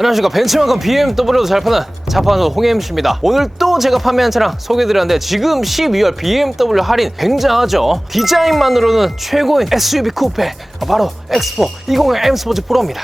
안녕하십니까. 벤츠만큼 BMW도 잘 파는 자파는 홍혜임씨입니다. 오늘 또 제가 판매한 차량 소개해드렸는데 지금 12월 BMW 할인 굉장하죠? 디자인만으로는 최고인 SUV 쿠페 바로 X4 20 M 스포츠 프로입니다.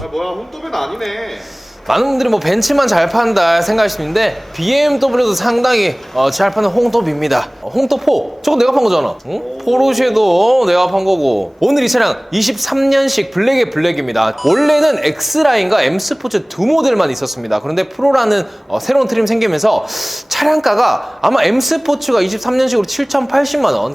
아 뭐야 홈토벤 아니네 많은 분들이 뭐 벤츠만 잘 판다 있는데 BMW도 상당히 어, 잘 파는 홍톱입니다. 어, 홍톱 4 저거 내가 판 거잖아. 응? 포르쉐도 내가 판 거고 오늘 이 차량 23년식 블랙의 블랙입니다. 원래는 X라인과 M 스포츠 두 모델만 있었습니다. 그런데 프로라는 어, 새로운 트림 생기면서 차량가가 아마 M 스포츠가 23년식으로 7,080만 원,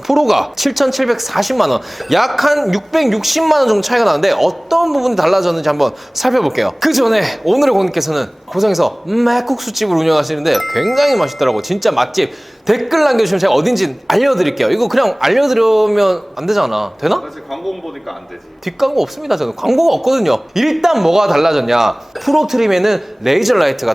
프로가 7,740만 원, 약 한 660만 원 정도 차이가 나는데 어떤 부분이 달라졌는지 한번 살펴볼게요. 그 전에 오늘의 고객님께서는 고성에서 맥국수집을 운영하시는데 굉장히 맛있더라고. 진짜 맛집. 댓글 남겨주시면 제가 어딘지 알려드릴게요. 이거 그냥 알려드리면 안 되잖아. 되나? 나 지금 광고 보니까 안 되지 뒷광고 없습니다 저는 광고가 없거든요 일단 뭐가 달라졌냐 프로 트림에는 레이저 라이트가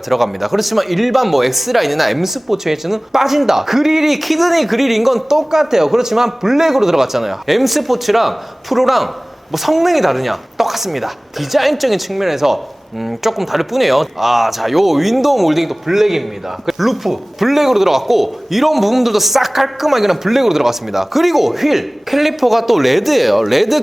들어갑니다 그렇지만 일반 뭐 X라인이나 M 스포츠 엣지는 빠진다 그릴이 키드니 그릴인 건 똑같아요 그렇지만 블랙으로 들어갔잖아요 M 스포츠랑 프로랑 뭐 성능이 다르냐 똑같습니다 디자인적인 측면에서 음, 조금 다를 뿐이에요. 아, 자, 요 윈도우 몰딩도 블랙입니다. 그 루프 블랙으로 들어갔고 이런 부분들도 싹 깔끔하게 그냥 블랙으로 들어갔습니다. 그리고 휠 캘리퍼가 또 레드예요. 레드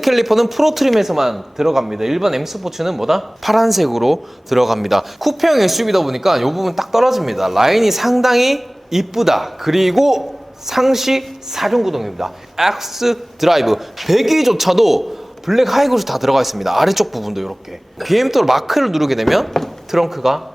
캘리퍼는 프로 트림에서만 들어갑니다. 일반 M 스포츠는 뭐다? 파란색으로 들어갑니다. 쿠페형 SUV다 보니까 요 부분 딱 떨어집니다. 라인이 상당히 이쁘다. 그리고 상시 사륜구동입니다. X 드라이브 배기조차도 블랙 하이그로 다 들어가 있습니다. 아래쪽 부분도 이렇게. BMW 마크를 누르게 되면 트렁크가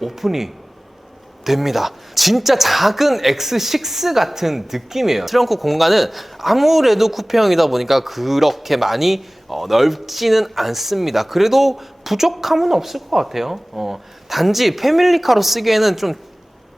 오픈이 됩니다. 진짜 작은 X6 같은 느낌이에요. 트렁크 공간은 아무래도 쿠페형이다 보니까 그렇게 많이 어, 넓지는 않습니다. 그래도 부족함은 없을 것 같아요. 어, 단지 패밀리카로 쓰기에는 좀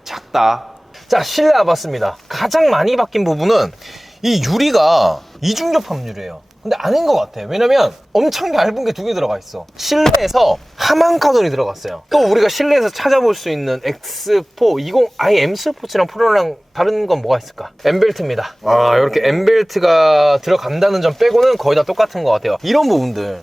작다. 자, 실내 와봤습니다. 가장 많이 바뀐 부분은 이 유리가 이중접 합 유리예요. 근데 아닌 것 같아. 왜냐면 엄청 얇은 게 두 개 들어가 있어. 실내에서 하만 카돌이 들어갔어요. 또 우리가 실내에서 찾아볼 수 있는 X4 20 i M 스포츠랑 프로랑 다른 건 뭐가 있을까? M벨트입니다. 아, 이렇게 M벨트가 들어간다는 점 빼고는 거의 다 똑같은 것 같아요. 이런 부분들.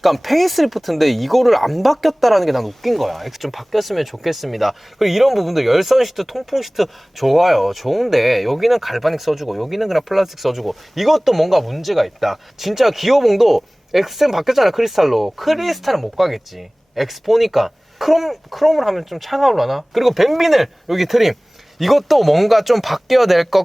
그러니까 페이스리프트인데 이거를 안 바뀌었다라는 게 난 웃긴 거야. 좀 바뀌었으면 좋겠습니다. 그리고 이런 부분들 열선 시트, 통풍 시트 좋아요. 좋은데 여기는 갈바닉 써주고 여기는 그냥 플라스틱 써주고 이것도 뭔가 문제가 있다. 진짜 기어봉도 X는 바뀌었잖아 크리스탈로. 크리스탈은 못 가겠지. X4니까 크롬 크롬을 하면 좀 차가울라나? 그리고 벤비늘 여기 트림. 이것도 뭔가 좀 바뀌어야 될 것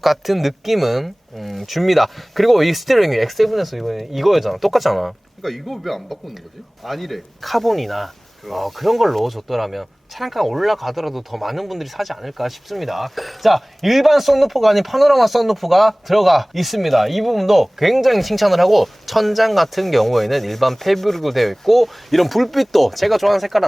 같은 느낌은 음, 줍니다. 그리고 이 스티어링이 X7에서 이거 이거였잖아. 똑같잖아. 그러니까 이거 왜 안 바꾸는 거지? 아니래 카본이나 어, 그런 걸 넣어줬더라면 차량가가 올라가더라도 더 많은 분들이 사지 않을까 싶습니다. 자, 일반 썬루프가 아닌 파노라마 썬루프가 들어가 있습니다. 이 부분도 굉장히 칭찬을 하고 천장 같은 경우에는 일반 패브릭으로 되어 있고 이런 불빛도 제가 좋아하는 색깔은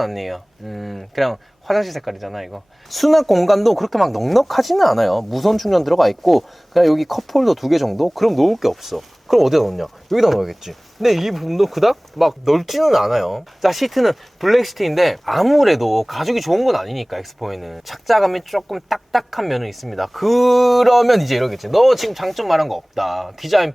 아니에요. 음, 그냥 화장실 색깔이잖아 이거. 수납 공간도 그렇게 막 넉넉하지는 않아요. 무선 충전 들어가 있고 그냥 여기 컵홀더 두 개 정도? 그럼 놓을 게 없어. 그럼 어디다 놓냐? 여기다 넣어야겠지. 근데 이 부분도 그닥 막 넓지는 않아요. 자, 시트는 블랙 시트인데 아무래도 가죽이 좋은 건 아니니까 엑스포에는 착자감이 조금 딱딱한 면은 있습니다. 그러면 이제 이러겠지. 너 지금 장점 말한 거 없다. 디자인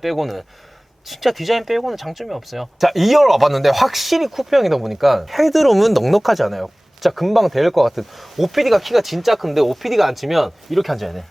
빼고는. 진짜 디자인 빼고는 장점이 없어요. 자, 2열 와봤는데 확실히 쿠페형이다 보니까 헤드룸은 넉넉하지 않아요. 진짜 금방 될 것 같은. OPD가 키가 진짜 큰데 OPD가 앉으면 이렇게 앉아야 돼.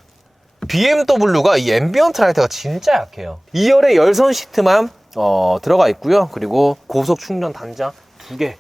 BMW가 이 앰비언트 라이트가 진짜 약해요. 2열에 열선 시트만 어, 들어가 있고요. 그리고 고속 충전 단자 두 개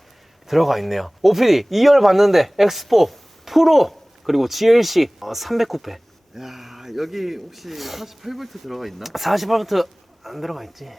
들어가 있네요. OPD 2열 봤는데 X4 프로 그리고 GLC 300 쿠페 야 여기 혹시 48V 들어가 있나? 48V 안 들어가 있지.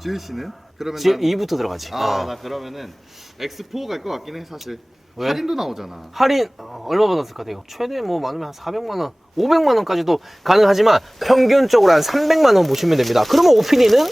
GLC는? 그러면 난- 2부터 들어가지. 아, 어. 나 그러면은 X4 갈 것 같긴 해 사실 왜? 할인도 나오잖아 할인 어, 얼마 받았을 것 같아요? 최대 뭐 많으면 한 400만 원, 500만 원까지도 가능하지만 평균적으로 한 300만 원 보시면 됩니다. 그러면 OPD는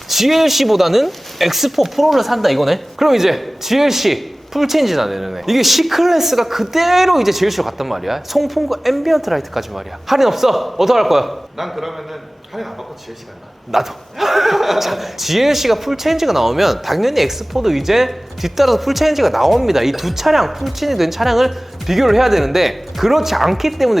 GLC보다는 X4 프로를 산다 이거네. 그럼 이제 GLC 풀체인지나 내년에 이게 C클래스가 그대로 이제 GLC로 갔단 말이야. 송풍구 앰비언트 라이트까지 말이야. 할인 없어. 어떡할 거야? 난 그러면은 할인 안 받고 GLC 간다 나도. 자, GLC가 풀체인지가 나오면 당연히 X4도 이제 뒤따라서 풀체인지가 나옵니다. 이 두 차량, 풀체인지 된 차량을 비교를 해야 되는데 그렇지 않기 때문에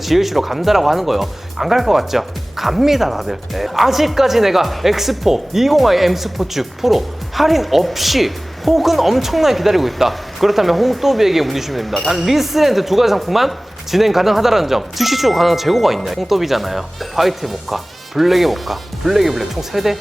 GLC로 간다라고 하는 거예요. 안 갈 것 같죠? 갑니다, 다들. 네. 아직까지 내가 X4 20i M 스포츠 프로 할인 없이 혹은 엄청나게 기다리고 있다. 그렇다면 홍또비에게 문의주시면 됩니다. 단 리스렌트 두 가지 상품만 진행 가능하다는 점. 즉시 출고 가능한 재고가 있냐. 홍또비잖아요. 화이트 모카, 블랙의 모카, 블랙의 블랙 총세대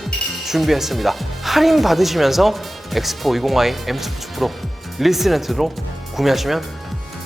준비했습니다. 할인 받으시면서 엑스포 20i M 스포츠 프로 리스렌트로 구매하시면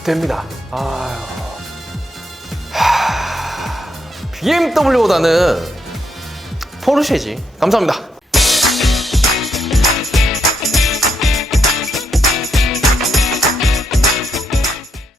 됩니다. 아유. BMW보다는 포르쉐지. 감사합니다.